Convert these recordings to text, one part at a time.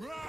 Rah!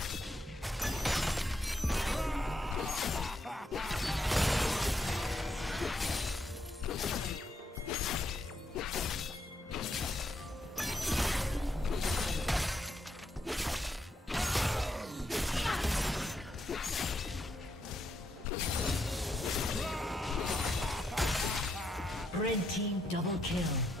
Team double kill.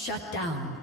Shut down.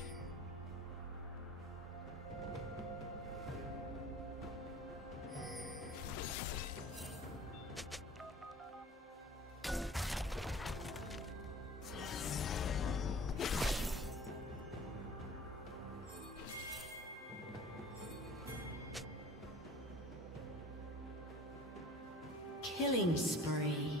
Killing spree.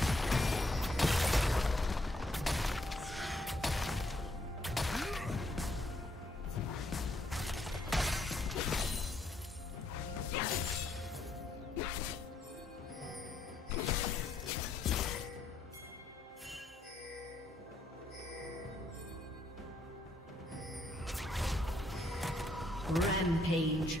Rampage.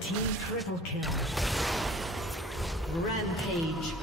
Team triple kill. Rampage.